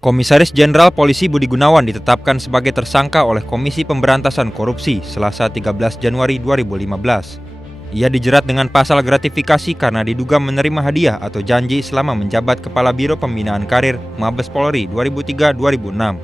Komisaris Jenderal Polisi Budi Gunawan ditetapkan sebagai tersangka oleh Komisi Pemberantasan Korupsi Selasa 13 Januari 2015. Ia dijerat dengan pasal gratifikasi karena diduga menerima hadiah atau janji selama menjabat Kepala Biro Pembinaan Karir Mabes Polri 2003-2006.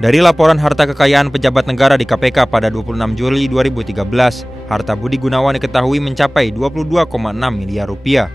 Dari laporan harta kekayaan pejabat negara di KPK pada 26 Juli 2013, harta Budi Gunawan diketahui mencapai 22,6 miliar rupiah.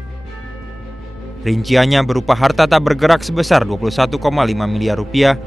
Rinciannya berupa harta tak bergerak sebesar 21,5 miliar rupiah.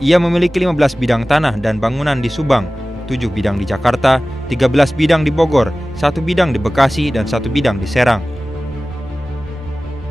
Ia memiliki 15 bidang tanah dan bangunan di Subang, 7 bidang di Jakarta, 13 bidang di Bogor, 1 bidang di Bekasi, dan 1 bidang di Serang.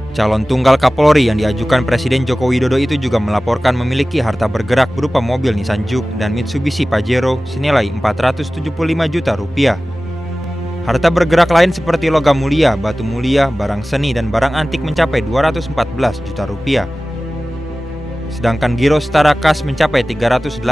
Calon tunggal Kapolri yang diajukan Presiden Joko Widodo itu juga melaporkan memiliki harta bergerak berupa mobil Nissan Juke dan Mitsubishi Pajero senilai 475 juta rupiah. Harta bergerak lain seperti logam mulia, batu mulia, barang seni, dan barang antik mencapai 214 juta rupiah. Sedangkan giro setara kas mencapai 384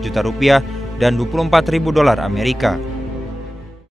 juta rupiah dan 24 ribu dolar Amerika.